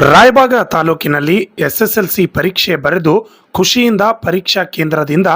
ರಾಯಬಾಗ ತಾಲೂಕಿನಲ್ಲಿ ಎಸ್ಎಸ್ಎಲ್ಸಿ ಪರೀಕ್ಷೆ ಬರೆದು ಖುಷಿಯಿಂದ ಪರೀಕ್ಷಾ ಕೇಂದ್ರದಿಂದ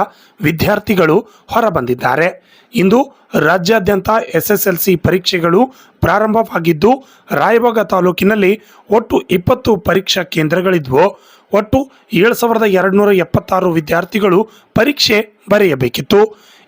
ವಿದ್ಯಾರ್ಥಿಗಳು ಹೊರಬಂದಿದ್ದಾರೆ. ಇಂದು ರಾಜ್ಯಾದ್ಯಂತ ಎಸ್ಎಸ್ಎಲ್ಸಿ ಪರೀಕ್ಷೆಗಳು ಪ್ರಾರಂಭವಾಗಿದ್ದು, ರಾಯಬಾಗ ತಾಲೂಕಿನಲ್ಲಿ ಒಟ್ಟು ಇಪ್ಪತ್ತು ಪರೀಕ್ಷಾ ಕೇಂದ್ರಗಳಿದ್ವು. ಒಟ್ಟು ಏಳು ಸಾವಿರದ ಎರಡುನೂರ ಎಪ್ಪತ್ತಾರು ವಿದ್ಯಾರ್ಥಿಗಳು ಪರೀಕ್ಷೆ ಬರೆಯಬೇಕಿತ್ತು.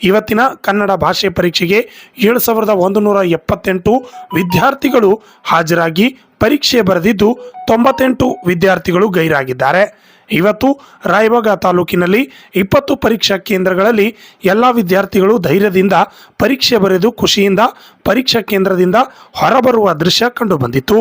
ಇವತ್ತಿನ ಕನ್ನಡ ಭಾಷೆ ಪರೀಕ್ಷೆಗೆ ಏಳು ಸಾವಿರದ ಒಂದು ನೂರ ಎಪ್ಪತ್ತೆಂಟು ವಿದ್ಯಾರ್ಥಿಗಳು ಹಾಜರಾಗಿ ಪರೀಕ್ಷೆ ಬರೆದಿದ್ದು ತೊಂಬತ್ತೆಂಟು ವಿದ್ಯಾರ್ಥಿಗಳು ಗೈರಾಗಿದ್ದಾರೆ. ಇವತ್ತು ರಾಯಬಾಗ ತಾಲೂಕಿನಲ್ಲಿ ಇಪ್ಪತ್ತು ಪರೀಕ್ಷಾ ಕೇಂದ್ರಗಳಲ್ಲಿ ಎಲ್ಲ ವಿದ್ಯಾರ್ಥಿಗಳು ಧೈರ್ಯದಿಂದ ಪರೀಕ್ಷೆ ಬರೆದು ಖುಷಿಯಿಂದ ಪರೀಕ್ಷಾ ಕೇಂದ್ರದಿಂದ ಹೊರಬರುವ ದೃಶ್ಯ ಕಂಡುಬಂದಿತು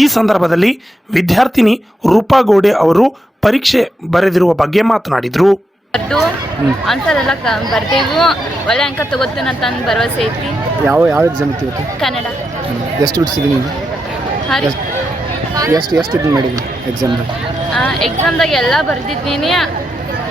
ಈ ಸಂದರ್ಭದಲ್ಲಿ ವಿದ್ಯಾರ್ಥಿನಿ ರೂಪಾ ಗೋಡೆ ಅವರು ಪರೀಕ್ಷೆ ಬರೆದಿರುವ ಬಗ್ಗೆ ಮಾತನಾಡಿದರು. ಆನ್ಸರ್ ಎಲ್ಲ ಕ ಬರ್ದೇವು ಒಳ್ಳೆ ಅಂಕ ತಗೋತೀನಿ ಅಂತ ಅಂದ್ ಭರವಸೆ ಐತಿ. ಯಾವ ಯಾವ ಎಕ್ಸಾಮ್ ಇತ್ತು ಇವತ್ತು? ಕನ್ನಡ. ಎಷ್ಟು ಬಿಡಿಸಿದ್ರಿ ನೀವು ಹಾಂ ರೀ. ಎಷ್ಟು ಎಷ್ಟು ಇದನ್ನ ಮಾಡಿದ್ರಿ ಎಕ್ಸಾಮ್ದಾಗ ಎಕ್ಸಾಮ್ದಾಗ ಎಲ್ಲ ಬರ್ದಿದ್ದೀನಿ.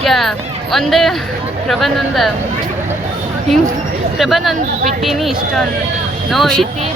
ಕ್ಯಾ ಒಂದೇ ಪ್ರಬಂಧ ಒಂದು ಹಿಂಗೆ ಪ್ರಬಂಧ ಒಂದು ಬಿಟ್ಟೀನಿ ಇಷ್ಟೊಂದು. ನೋವು ಐತಿ.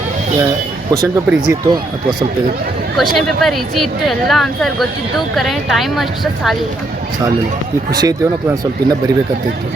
ಕ್ವಶನ್ ಪೇಪರ್ ಈಸಿ ಇತ್ತು ಅಥವಾ ಸ್ವಲ್ಪ ಇದು? ಕ್ವಶನ್ ಪೇಪರ್ ಈಸಿ ಇತ್ತು ಎಲ್ಲ ಆನ್ಸರ್ ಗೊತ್ತಿದ್ದು ಕರೆಂಟ್ ಟೈಮ್ ಅಷ್ಟು ಸಾಲಿಲ್ಲ. ಸಾಲಿಲ್ಲ. ಈ ಖುಷಿ ಐತೆ ಅಥವಾ ಸ್ವಲ್ಪ ಇನ್ನೂ ಬರಿಬೇಕಂತಿತ್ತು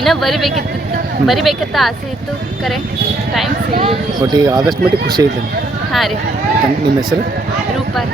ಇನ್ನೂ ಬರಿಬೇಕಿತ್ತು. ಬರಿಬೇಕಂತ ಆಸೆ ಇತ್ತು ಕರೆಂಟ್ ಟೈಮ್ ಸಿಗಲಿಲ್ಲ. ಬಟ್ ಈಗ ಆದಷ್ಟು ಮಟ್ಟಿಗೆ ಖುಷಿ ಐತೆ ಹಾಂ ರೀ. ನಿಮ್ಮ ಹೆಸರು? ರೂಪಾಯಿ